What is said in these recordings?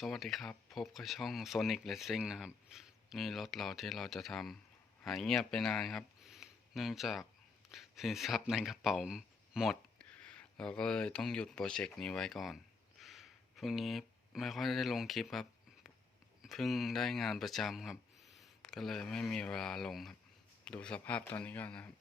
สวัสดีครับ พบกับช่อง Sonic Racing นะครับ นี่รถเราที่เราจะทำหายเงียบไปนานครับ เนื่องจากสินทรัพย์ในกระเป๋าหมด เราก็เลยต้องหยุดโปรเจกต์นี้ไว้ก่อนพรุ่งนี้ไม่ค่อยได้ลงคลิปครับ เพิ่งได้งานประจำครับ ก็เลยไม่มีเวลาลงครับ ดูสภาพตอนนี้ก่อนนะครับ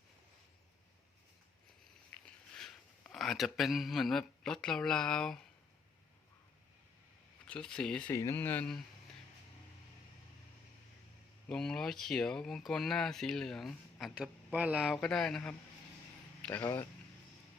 อาจจะเป็นเหมือนแบบรถลาวๆ ชุดสีสีน้ำเงิน ลงล้อยเขียววงกลมหน้าสีเหลือง อาจจะว่าลาวก็ได้นะครับ แต่ก็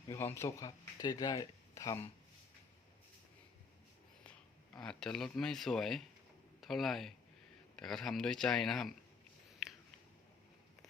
มีความสุขครับ ที่ได้ทำอาจจะรถไม่สวยเท่าไหร่ แต่ก็ทำด้วยใจนะครับ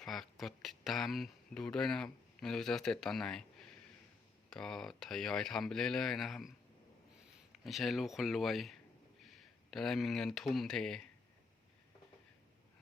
ฝากกดติดตามดูด้วยนะครับ ไม่รู้จะเสร็จตอนไหน ก็ทยอยทำไปเรื่อยๆนะครับ ไม่ใช่ลูกคนรวย จะได้มีเงินทุ่มเท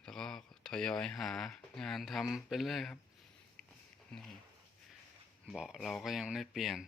แล้วก็ทยอยหางานทำไปเรื่อยครับ นี่เบาะเราก็ยังไม่ได้เปลี่ยน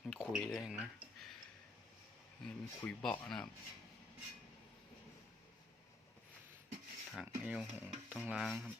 มันขุยเลยนะนี่มันขุยเบาะนะครับถังนี่โอ้โหต้องล้างครับ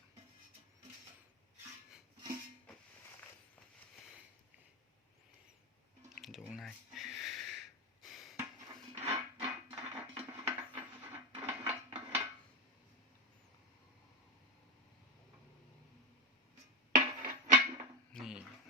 ดูในอยนี่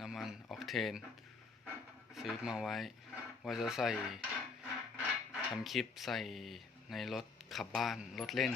น้ำมันออกเทน ซื้อมาไว้ว่าจะใส่ทำคลิปใส่ในรถขับบ้านรถเล่น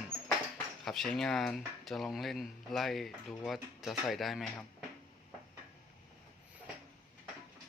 ขับใช้งานจะลองเล่นไล่ดูว่าจะใส่ได้ไหมครับ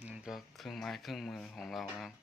นี่ก็เครื่องไม้เครื่องมือของเรานะครับ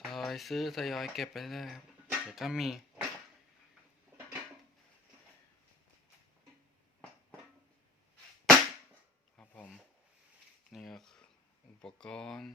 ทยอยซื้อทยอยเก็บไปเรื่อยครับเดี๋ยวก็มี ครับผม นี่ก็อุปกรณ์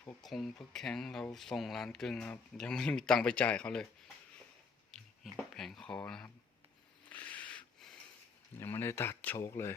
พวกคงพวกแข้งเราส่งร้านกึ่งครับ ยังไม่มีตังค์ไปจ่ายเขาเลย แผงคอนะครับ ยังไม่ได้ตัดโชคเลย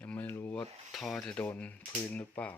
ยังไม่รู้ว่าท่อจะโดนพื้นหรือเปล่า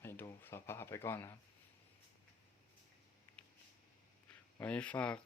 ให้ดูสภาพไปก่อนนะครับ ไว้ฝาก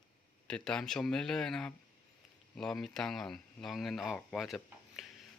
ติดตามชมเรื่อยๆนะครับ รอมีตังก่อน รอเงินออกว่าจะ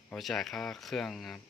เอาจ่ายค่าเครื่องนะครับ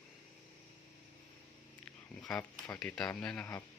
ขอบคุณครับ ฝากติดตามด้วยนะครับ